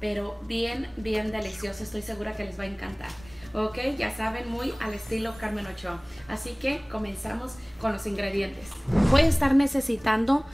pero bien, bien delicioso. Estoy segura que les va a encantar. Ok, ya saben, muy al estilo Carmen Ochoa. Así que comenzamos con los ingredientes. Voy a estar necesitando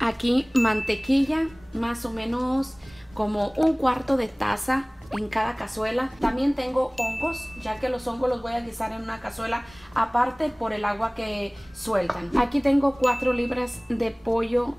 aquí mantequilla, más o menos como un cuarto de taza en cada cazuela. También tengo hongos, ya que los hongos los voy a guisar en una cazuela aparte por el agua que sueltan. Aquí tengo 4 libras de pollo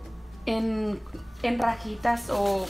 en, en rajitas o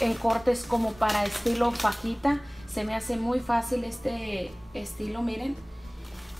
en cortes como para estilo fajita. Se me hace muy fácil este estilo, miren.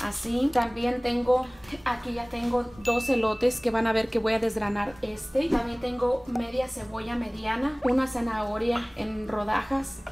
Así también tengo aquí ya tengo dos elotes que van a ver que voy a desgranar este. También tengo media cebolla mediana una zanahoria en rodajas.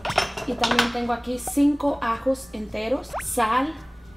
Y también tengo aquí cinco ajos enteros sal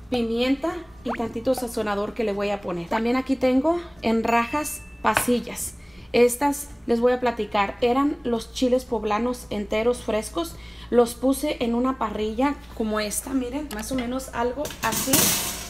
pimienta y tantito sazonador que le voy a poner. También aquí tengo en rajas pasillas estas les voy a platicar eran los chiles poblanos enteros frescos. Los puse en una parrilla como esta miren más o menos algo así.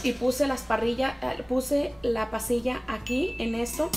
Y puse las parrillas, eh, puse la pasilla aquí en esto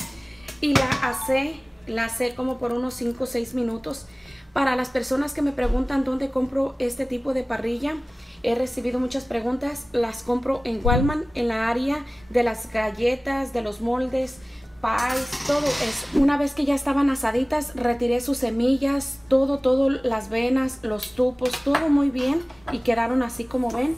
y la asé, la asé como por unos 5 o 6 minutos. Para las personas que me preguntan dónde compro este tipo de parrilla, he recibido muchas preguntas, las compro en Walmart, en la área de las galletas, de los moldes, pies, todo eso. Una vez que ya estaban asaditas, retiré sus semillas, todo, todo, las venas, los tupos, todo muy bien y quedaron así como ven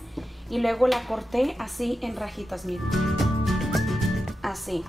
y luego la corté así en rajitas, miren. Así.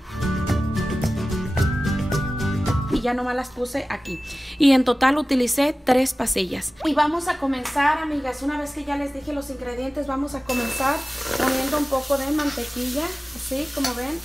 Y ya nomás las puse aquí. Y en total utilicé tres pasillas. Y vamos a comenzar, amigas. Una vez que ya les dije los ingredientes, vamos a comenzar poniendo un poco de mantequilla. Así como ven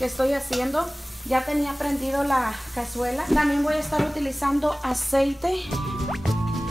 que estoy haciendo. Ya tenía prendido la cazuela. También voy a estar utilizando aceite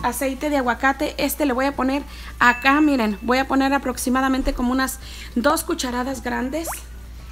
aceite de aguacate. Este le voy a poner acá, miren, voy a poner aproximadamente como unas dos cucharadas grandes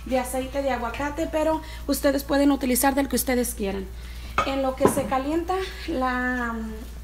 de aceite de aguacate, pero ustedes pueden utilizar del que ustedes quieran. En lo que se calienta, la,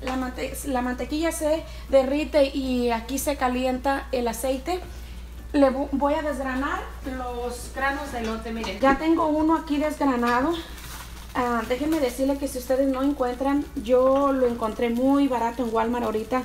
la, mantequilla se derrite y aquí se calienta el aceite. Le voy a desgranar los granos de lote, miren. Ya tengo uno aquí desgranado. Ah, déjenme decirle que si ustedes no encuentran, yo lo encontré muy barato en Walmart ahorita.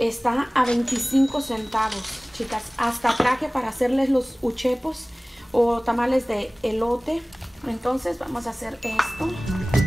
Está a 25 centavos, chicas. Hasta traje para hacerles los uchepos o tamales de elote. Entonces vamos a hacer esto.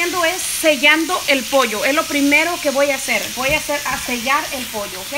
Es sellando el pollo. Es lo primero que voy a hacer. Voy a hacer a sellar el pollo, ¿ok?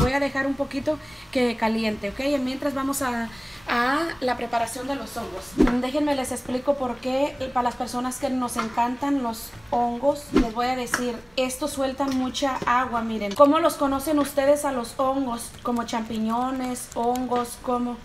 Voy a dejar un poquito que caliente, ¿ok? Mientras vamos a, a la preparación de los hongos. Déjenme les explico por qué para las personas que nos encantan los hongos, les voy a decir, estos sueltan mucha agua, miren. ¿Cómo los conocen ustedes a los hongos? Como champiñones, hongos, como...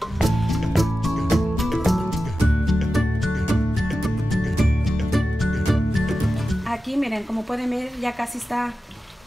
aquí miren como pueden ver ya casi está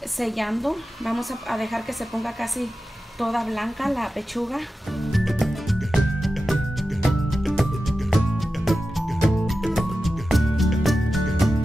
sellando. Vamos a, dejar que se ponga casi toda blanca la pechuga.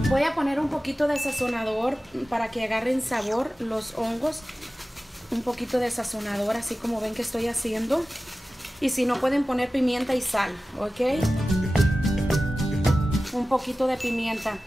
Voy a poner un poquito de sazonador para que agarren sabor los hongos. Un poquito de sazonador así como ven que estoy haciendo. Y si no pueden poner pimienta y sal ok un poquito de pimienta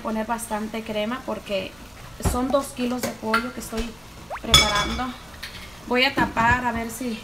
poner bastante crema porque son dos kilos de pollo que estoy preparando. Voy a tapar a ver si,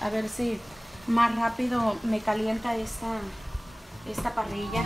a ver si más rápido me calienta esta, esta parrilla.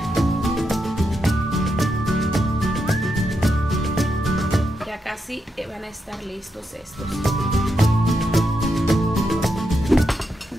Ya casi van a estar listos estos.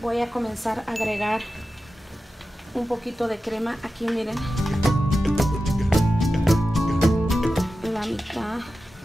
Voy a comenzar a agregar un poquito de crema aquí, miren. Mitad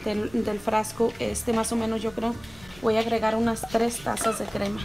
del, frasco, este más o menos yo creo, voy a agregar unas tres tazas de crema.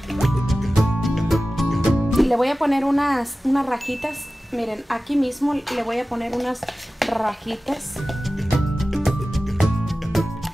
Le voy a poner unas, unas rajitas, miren, aquí mismo le voy a poner unas rajitas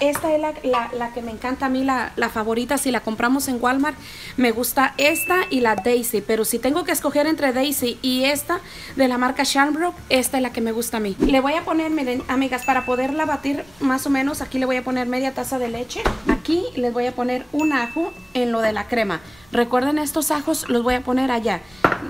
esta es la, que me encanta a mí, la, favorita. Si la compramos en Walmart, me gusta esta y la Daisy. Pero si tengo que escoger entre Daisy y esta de la marca Shanbrook, esta es la que me gusta a mí. Le voy a poner, miren, amigas, para poderla batir más o menos, aquí le voy a poner media taza de leche. Aquí les voy a poner un ajo en lo de la crema. Recuerden, estos ajos los voy a poner allá.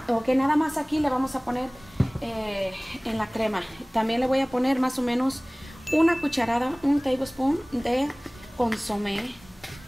Ok, nada más aquí le vamos a poner eh, en la crema. También le voy a poner más o menos una cucharada, un tablespoon de consomé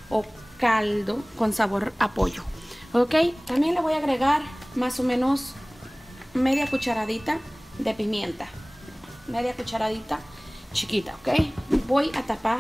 o caldo con sabor a pollo. Ok, también le voy a agregar más o menos media cucharadita de pimienta. Media cucharadita chiquita, ok. Voy a tapar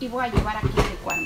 y voy a llevar aquí a licuar,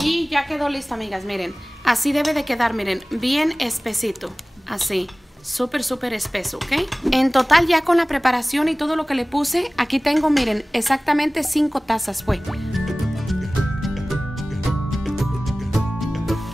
Y ya quedó lista, amigas, miren. Así debe de quedar, miren, bien espesito así súper súper espeso, ¿ok? En total ya con la preparación y todo lo que le puse, aquí tengo, miren, exactamente 5 tazas fue.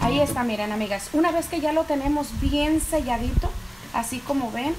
Ahí está, miren amigas, una vez que ya lo tenemos bien selladito, así como ven,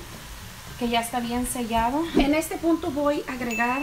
que ya está bien sellado. En este punto voy a agregar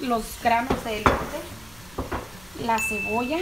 los granos de elote, la cebolla.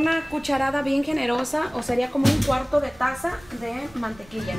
Una cucharada bien generosa o sería como un cuarto de taza de mantequilla.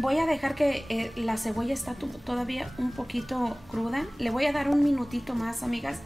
Voy, a dejar que eh, la cebolla está todavía un poquito cruda. Le voy a dar un minutito más, amigas.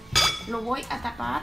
Lo voy a tapar.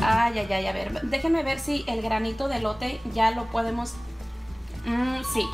Ay, ay, ay, a ver. Déjenme ver si el granito de lote ya lo podemos Mm, sí.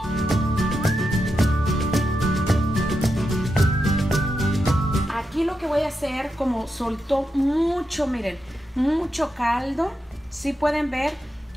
Aquí lo que voy a hacer, como soltó mucho, miren, mucho caldo, si pueden ver,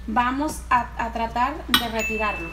vamos a tratar de retirarlo.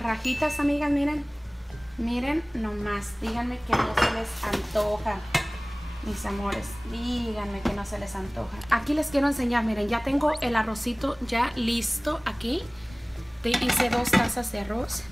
Rajitas, amigas, miren. Miren nomás, díganme que no se les antoja. Mis amores, díganme que no se les antoja. Aquí les quiero enseñar, miren, ya tengo el arrocito ya listo aquí. Hice dos tazas de arroz.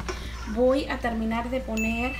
Voy a terminar de poner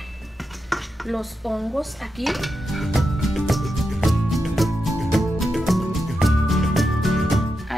los hongos aquí.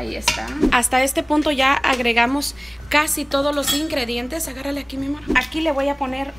Ahí está. Hasta este punto ya agregamos casi todos los ingredientes. Agárrale aquí, mi amor. Aquí le voy a poner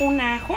un ajo.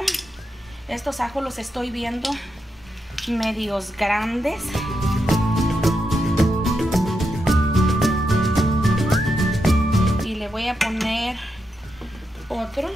Estos ajos los estoy viendo medios grandes. Y le voy a poner otro.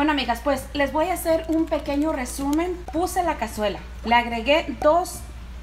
Bueno, amigas, pues les voy a hacer un pequeño resumen. Puse la cazuela, le agregué dos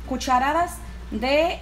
cucharadas de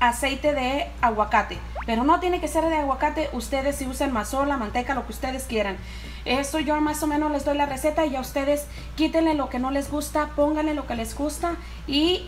aceite de aguacate. Pero no tiene que ser de aguacate, ustedes si usan mazola, manteca, lo que ustedes quieran. Esto yo más o menos les doy la receta y a ustedes quítenle lo que no les gusta, pónganle lo que les gusta y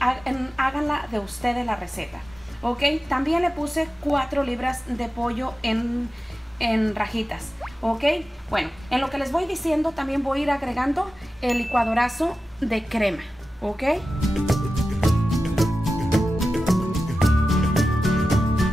háganla de ustedes la receta. ¿Ok? También le puse 4 libras de pollo en, en rajitas. ¿Ok? Bueno, en lo que les voy diciendo también voy a ir agregando el licuadorazo de crema, ¿ok?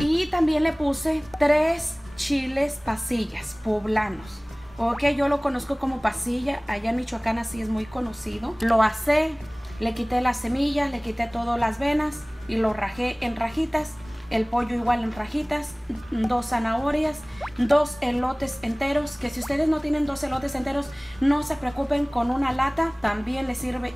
Y también le puse tres chiles pasillas poblanos. Ok, yo lo conozco como pasilla, allá en Michoacán así es muy conocido. Lo asé, le quité las semillas, le quité todas las venas y lo rajé en rajitas el pollo igual en rajitas, dos zanahorias, dos elotes enteros, que si ustedes no tienen dos elotes enteros, no se preocupen con una lata, también les sirve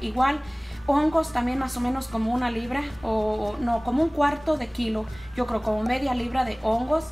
igual. Hongos también más o menos como una libra o no, como un cuarto de kilo, yo creo como media libra de hongos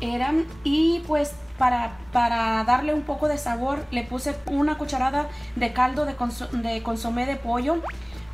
eran y pues para, para, darle un poco de sabor le puse una cucharada de caldo de, de consomé de pollo,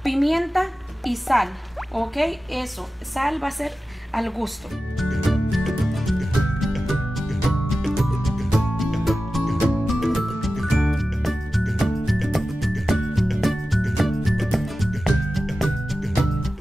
pimienta y sal, ok, eso, sal va a ser al gusto.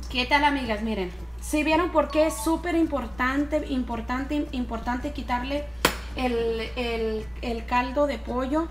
¿Qué tal amigas? Miren, si vieron por qué es súper importante, importante, importante quitarle el, el, caldo de pollo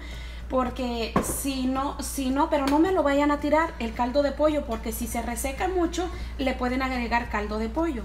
porque si no, si no, pero no me lo vayan a tirar el caldo de pollo porque si se reseca mucho le pueden agregar caldo de pollo,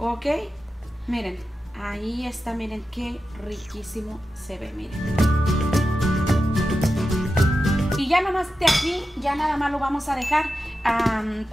¿ok? Miren, ahí está, miren qué riquísimo se ve, miren. Y ya nada más de aquí, ya nada más lo vamos a dejar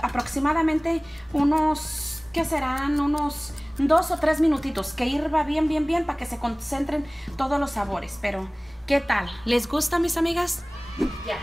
aproximadamente unos, ¿qué serán? Unos dos o tres minutitos, que hirva bien, bien, bien para que se concentren todos los sabores. Pero, ¿qué tal? ¿Les gusta, mis amigas? Ya.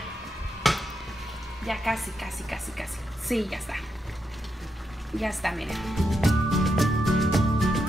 Ya casi, casi, casi, casi. Sí, ya está. Ya está, miren.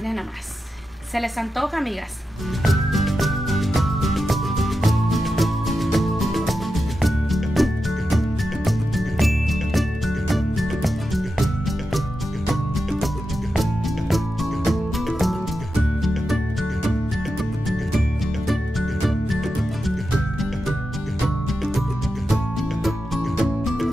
Miren nada más. ¿Se les antoja, amigas?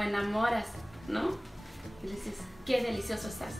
Enamoras, ¿no? Y dices, qué delicioso estás.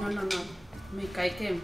No, no, no, me cae que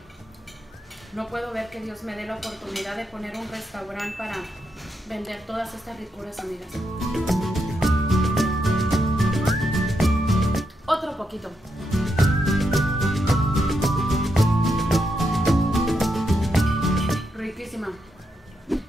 no puedo ver que Dios me dé la oportunidad de poner un restaurante para vender todas estas ricuras, amigas. Otro poquito.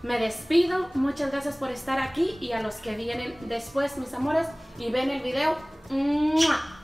Me despido, muchas gracias por estar aquí y a los que vienen después, mis amores, y ven el video,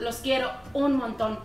los quiero un montón.